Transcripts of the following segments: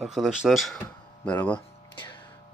Arkadaşlar merhaba.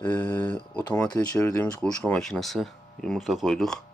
Ee, otomatiğe çevirdiğimiz kuluçka makinesi yumurta koyduk.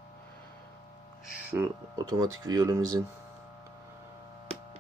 Şu otomatik viyolümüzün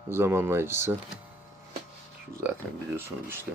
zamanlayıcısı. Şu zaten biliyorsunuz işte.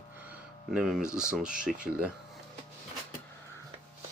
Nemimiz ısımız şu şekilde.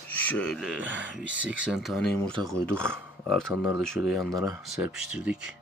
Şöyle bir 80 tane yumurta koyduk. Artanları da şöyle yanlara serpiştirdik.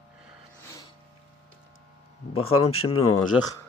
Bakalım şimdi ne olacak.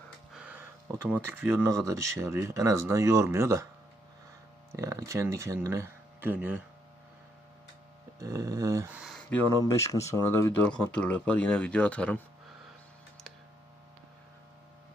Otomatik viyol ne kadar işe yarıyor? En azından yormuyor da. Yani kendi kendine dönüyor. Ee, bir 10-15 gün sonra da video kontrol yapar. Yine video atarım.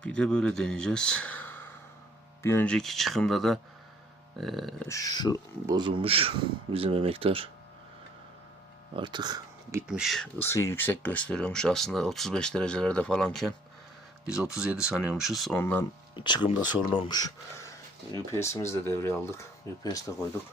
Bir de böyle deneyeceğiz. Bir önceki çıkımda da e, şu bozulmuş bizim emektar. Artık gitmiş. Isıyı yüksek gösteriyormuş. Aslında 35 derecelerde falanken biz 37 sanıyormuşuz. Ondan çıkımda sorun olmuş. UPS'imizi de devreye aldık. UPS de koyduk.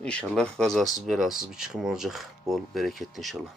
İnşallah kazasız belasız bir çıkım olacak. Bol bereketli inşallah.